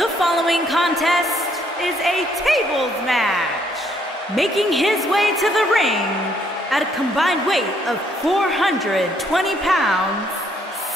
The following contest is a tables match. Making his way to the ring at a combined weight of 420 pounds,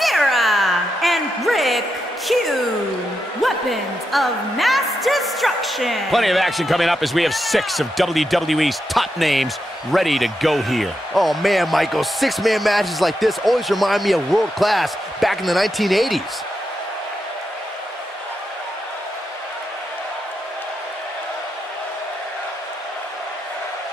Sarah and Rick Q. Weapons of mass destruction. Plenty of action coming up as we have six of WWE's top names ready to go here. Oh man, Michael, six-man matches like this always remind me of world class back in the 1980s.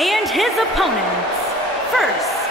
And his opponents. First,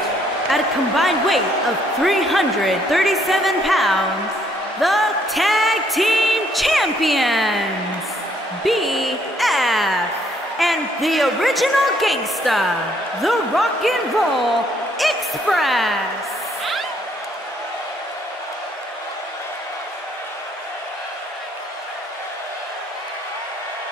at a combined weight of 337 pounds, the Tag Team Champions, BF, and the original gangsta, the Rock and Roll Express.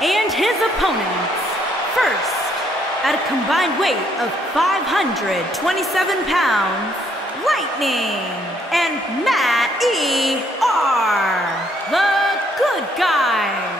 And his opponents. First, at a combined weight of 527 pounds, Lightning and Matt E. R. The Good Guys.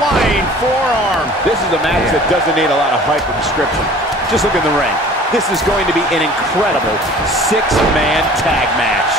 Flying forearm. This is a match that doesn't need a lot of hype or description. Just look in the ring. This is going to be an incredible six-man tag match.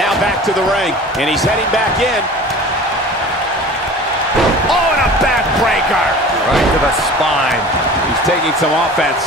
Now back to the ring, and he's heading back in. Oh, and a backbreaker. Right to the spine. He's taking some offense.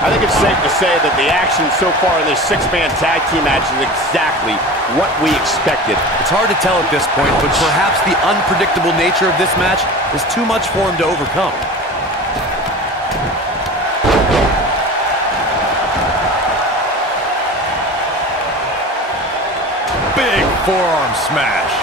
I think it's safe to say that the action so far in this six-man tag team match is exactly what we expected. It's hard to tell at this point, but perhaps the unpredictable nature of this match is too much for him to overcome. Big forearm smash.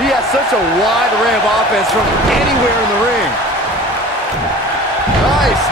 He has such a wide array of offense from anywhere in the ring.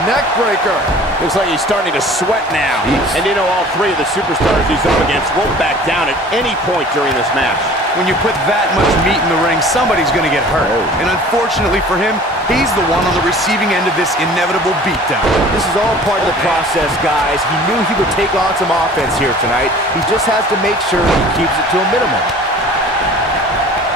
Nice neck breaker. Looks like he's starting to sweat now. And you know all three of the superstars he's up against won't back down at any point during this match. When you put that much meat in the ring, somebody's going to get hurt. Oh. And unfortunately for him, he's the one on the receiving end of this inevitable beatdown. This is all part of the process, guys. He knew he would take on some offense here tonight. He just has to make sure he keeps it to a minimum.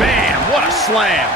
Man, what a slam.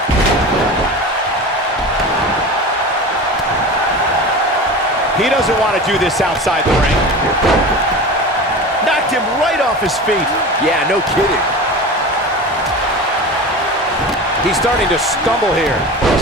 He doesn't want to do this outside the ring. Knocked him right off his feet. Yeah, no kidding. He's starting to stumble here.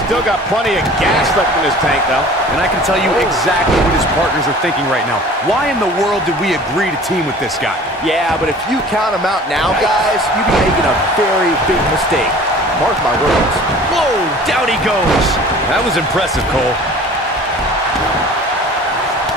Still got plenty of gas left in his tank, though. And I can tell you exactly what his partners are thinking right now. Why in the world did we agree to team with this guy? Yeah, but if you count him out now, guys, you'd be making a very big mistake. Mark my words. Whoa, down he goes. That was impressive, Cole.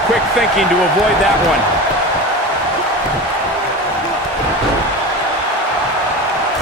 Quick thinking to avoid that one.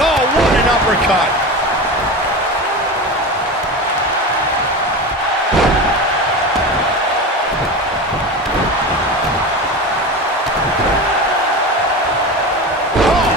Oh, what an uppercut. Oh,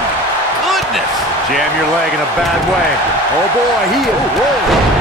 goodness. Jam your leg in a bad way. Oh, boy, he is rolling.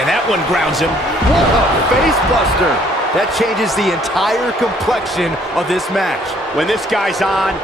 And that one grounds him. What a face buster. That changes the entire complexion of this match. When this guy's on,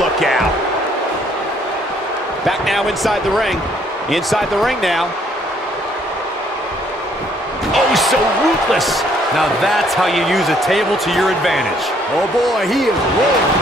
look out. Back now inside the ring. Inside the ring now. Oh, so ruthless. Now that's how you use a table to your advantage. Oh, boy, he is rolling.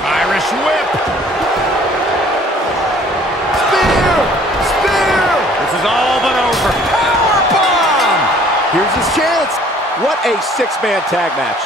Irish whip. Spear! Spear! This is all but over. Here's his chance. What a six-man tag match.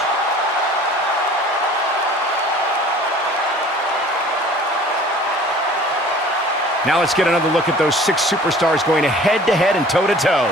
Now let's get another look at those six superstars going head-to-head and toe-to-toe.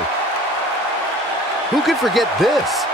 Who could forget this?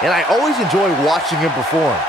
And I always enjoy watching him perform.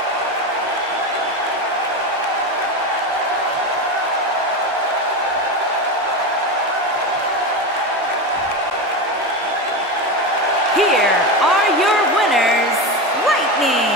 Here are your winners, Lightning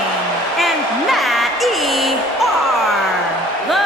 and Matt E. R. The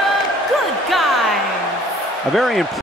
Good Guys. A very impressive